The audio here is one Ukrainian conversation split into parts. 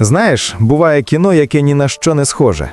Знаєш, буває кіно, яке ні на що не схоже.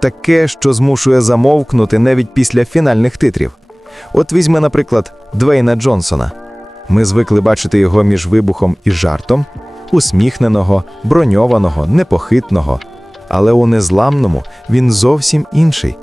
Таке, що змушує замовкнути навіть після фінальних титрів. От візьми, наприклад, Двейна Джонсона. Ми звикли бачити його між вибухом і жартом, усміхненого, броньованого, непохитного. Але у незламному він зовсім інший,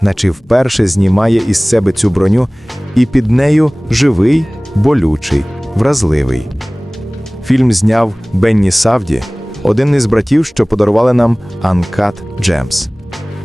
наче вперше знімає із себе цю броню, і під нею живий, болючий, вразливий. Фільм зняв Бенні Савді, один із братів, що подарували нам Uncut Gems.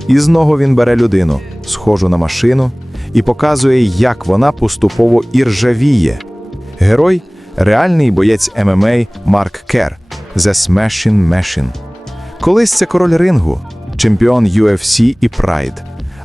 І знову він бере людину, схожу на машину, і показує, як вона поступово іржавіє. Герой реальний боєць ММА Марк Кер The Smashing Machine. Колись це король рингу, чемпіон UFC і Pride.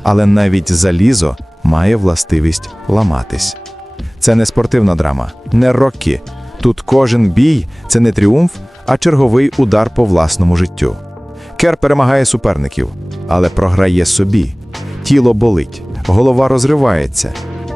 Але навіть залізо має властивість ламатись. Це не спортивна драма, не рокі. Тут кожен бій це не тріумф, а черговий удар по власному життю. Кер перемагає суперників, але програє собі. Тіло болить, голова розривається.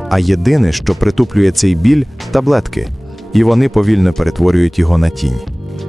А єдине, що притуплює цей біль таблетки, і вони повільно перетворюють його на тінь.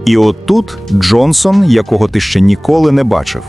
І отут Джонсон, якого ти ще ніколи не бачив.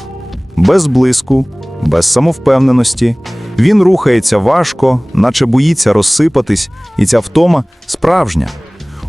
Без блиску, без самовпевненості. Він рухається важко, наче боїться розсипатись, і ця втома справжня.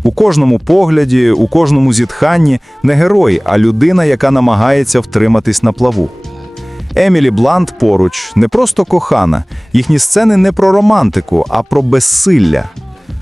У кожному погляді, у кожному зітханні не герой, а людина, яка намагається втриматись на плаву. Емілі Блант поруч не просто кохана, їхні сцени не про романтику, а про безсилля.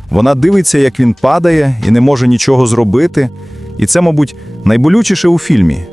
Вона дивиться, як він падає і не може нічого зробити, і це, мабуть, найболючіше у фільмі.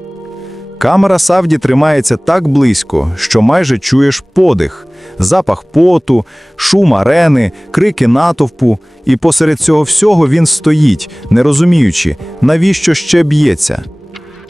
Камера Савді тримається так близько, що майже чуєш подих, запах поту, шум арени, крики натовпу, і посеред цього всього він стоїть, не розуміючи, навіщо ще б'ється.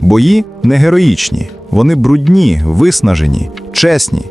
Бої не героїчні, вони брудні, виснажені, чесні.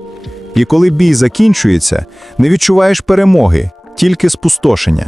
І коли бій закінчується, не відчуваєш перемоги, тільки спустошення.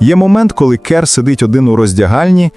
Є момент, коли Кер сидить один у роздягальні,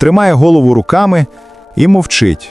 тримає голову руками і мовчить.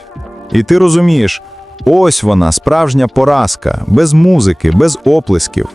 І ти розумієш, ось вона, справжня поразка, без музики, без оплесків.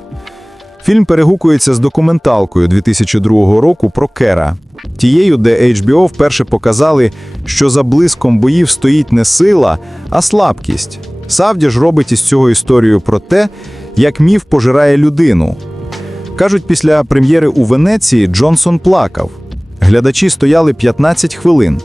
Фільм перегукується з документалкою 2002 року про Кера, тією, де HBO вперше показали, що за блиском боїв стоїть не сила, а слабкість. Савді ж робить із цього історію про те, як міф пожирає людину. Кажуть, після прем'єри у Венеції Джонсон плакав. Глядачі стояли 15 хвилин,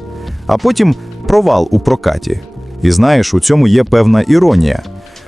а потім провал у прокаті. І знаєш, у цьому є певна іронія.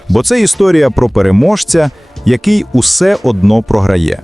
Бо це історія про переможця, який усе одно програє.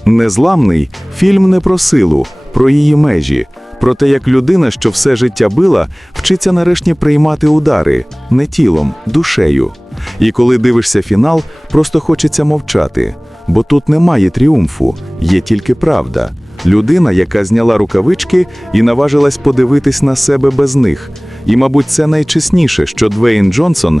Незламний фільм не про силу, про її межі, про те, як людина, що все життя била, вчиться нарешті приймати удари не тілом, душею. І коли дивишся фінал, просто хочеться мовчати, бо тут немає тріумфу, є тільки правда. Людина, яка зняла рукавички і наважилась подивитись на себе без них. І, мабуть, це найчесніше, що Двейн Джонсон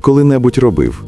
коли-небудь робив.